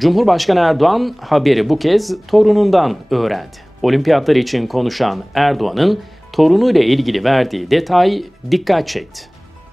Cumhurbaşkanı Erdoğan haberi bu kez torunundan öğrendi. Olimpiyatlar için konuşan Erdoğan'ın torunuyla ilgili verdiği detay dikkat çekti.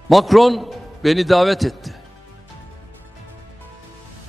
Macron beni davet etti.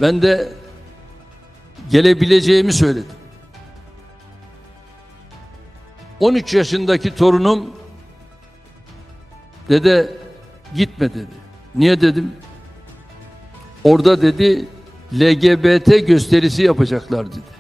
Ben de gelebileceğimi söyledim. 13 yaşındaki torunum dede gitme dedi. Niye dedim? Orada dedi LGBT gösterisi yapacaklar dedi.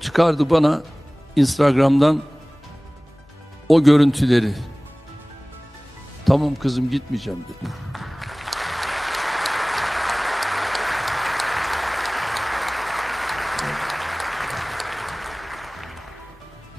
Çıkardı bana Instagram'dan o görüntüleri. Tamam kızım gitmeyeceğim dedi.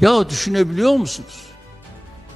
Ya düşünebiliyor musunuz?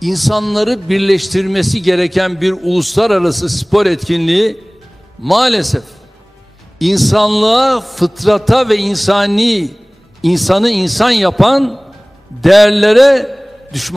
İnsanları birleştirmesi gereken bir uluslararası spor etkinliği maalesef insanlığa, fıtrata ve insani insanı insan yapan değerlere düşman